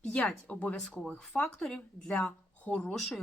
5 обов'язкових факторів для хорошої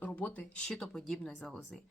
роботи щитоподібної залози.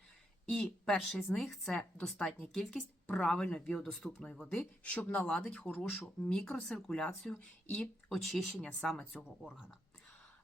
І перший з них це достатня кількість правильно біодоступної води, щоб наладити хорошу мікроциркуляцію і очищення саме цього органа.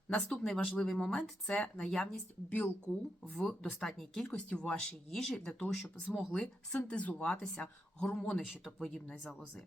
Наступний важливий момент це наявність білку в достатній кількості в вашій їжі для того, щоб змогли синтезуватися гормони щитоподібної залози.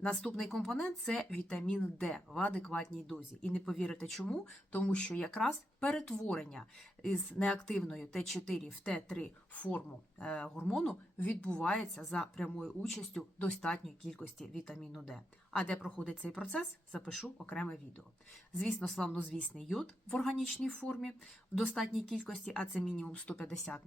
Наступний компонент це вітамін Д в адекватній дозі. І не повірите чому? Тому що якраз перетворення із неактивної Т4 в Т3 форму гормону відбувається за прямою участю достатньої кількості вітаміну Д. А де проходить цей процес, запишу окреме відео. Звісно, славнозвісний йод в органічній формі в достатній кількості, а це мінімум 150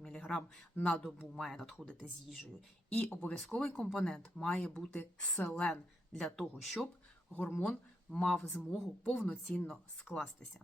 мг на добу має надходити з їжею. І обов'язковий компонент має бути селен для того, щоб гормон мав змогу повноцінно скластися.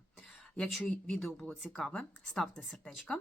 Якщо відео було цікаве, ставте сердечка,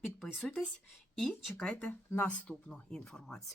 підписуйтесь і чекайте наступну інформацію.